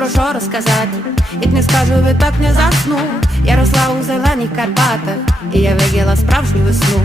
про що розказати, як не скажу, ви так не засну. Я росла у зелених Карпатах, і я виділа справжню весну.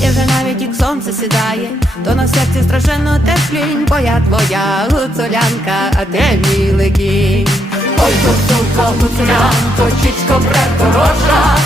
Я вже навіть як сонце сідає, то на серці страшенно теплінь, бо я твоя гуцулянка, а ти мій легінь. Ой, гуцулко, гуцулянко, чічко прехороша,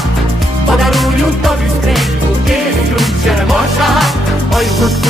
подарую тобі скрипку, ти скрутче не можна. Ой, гуцулко,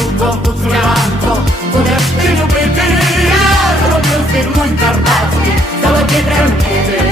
Zalogi, zalogi, zalogi, zalogi,